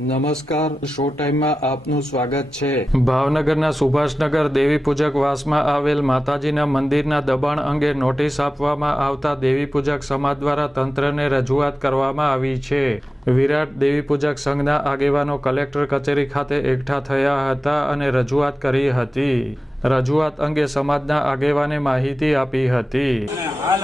નમસ્કાર શો ટાઈમમાં આપનું સ્વાગત છે. ભાવનગરના સુભાષનગર દેવી પૂજક વાસમાં આવેલ માતાજીના મંદિરના દબાણ અંગે નોટિસ આપવામાં આવતા દેવી પૂજક સમાજ દ્વારા તંત્રને રજૂઆત કરવામાં આવી છે. વિરાટ દેવી પૂજક સંઘના આગેવાનો કલેક્ટર કચેરી ખાતે એકઠા થયા હતા અને રજૂઆત કરી હતી. રજૂઆત અંગે સમાજના આગેવાને માહિતી આપી હતી. હાલ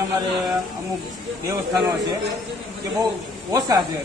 અમારે અમુક દેવસ્થાનો છે કે બહુ ઓછા છે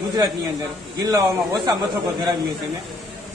ગુજરાતની અંદર. જિલ્લાઓમાં ઓછા મથકો ધરાવીએ છીએ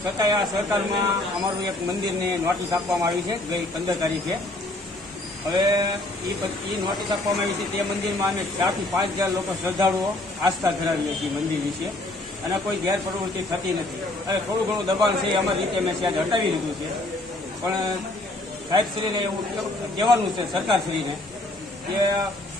છતાંય આ સરકારમાં અમારું એક મંદિરને નોટિસ આપવામાં આવી છે, ગઈ પંદર તારીખે. હવે એ નોટિસ આપવામાં આવી છે તે મંદિરમાં અમે ચારથી પાંચ હજાર લોકો શ્રદ્ધાળુઓ આસ્થા ધરાવીએ છીએ મંદિર વિશે. અને કોઈ ગેરપ્રવૃત્તિ થતી નથી. હવે થોડું ઘણું દબાણ છે અમારી રીતે અમે ત્યાં હટાવી લીધું છે. પણ સાહેબશ્રીને એવું કહેવાનું છે સરકારશ્રીને કે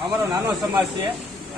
અમારો નાનો સમાજ છે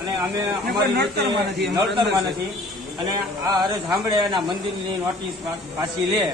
અને અમે અમારી નડતરમાં નથી અને આ અરજ સાંભળે અને આ મંદિરની નોટિસ પાછી લે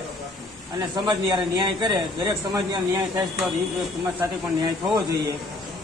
અને સમાજની યારે ન્યાય કરે. દરેક સમાજની ન્યાય થાય તો સમાજ સાથે પણ ન્યાય થવો જોઈએ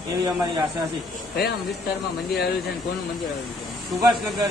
એવી અમારી આશા છે. કયા વિસ્તારમાં મંદિર આવેલું છે અને કોનું મંદિર આવેલું છે? સુભાષનગર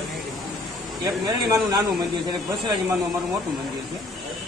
એક મેરણીમાનું નાનું મંદિર છે એક બસરાજીમાનું અમારું મોટું મંદિર છે.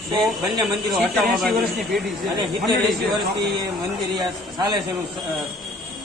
બે બંને મંદિરો હટાવવામાં અને સિત્તેર એસી વર્ષથી મંદિર ચાલે છે એનું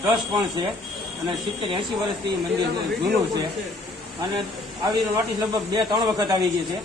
ટ્રસ્ટ પણ છે. અને સિત્તેર એસી વર્ષથી મંદિર જૂનું છે. અને આવી નોટિસ લગભગ બે ત્રણ વખત આવી ગઈ છે.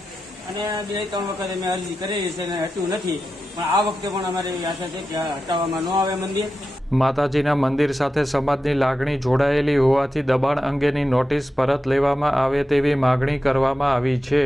અને બે ત્રણ વખત અમે અરજી કરેલી છે અને હટ્યું નથી. પણ આ વખતે પણ અમારે એવી આશા છે કે હટાવવામાં ન આવે મંદિર. માતાજીના મંદિર સાથે સમાજની લાગણી જોડાયેલી હોવાથી દબાણ અંગેની નોટિસ પરત લેવામાં આવે તેવી માગણી કરવામાં આવી છે.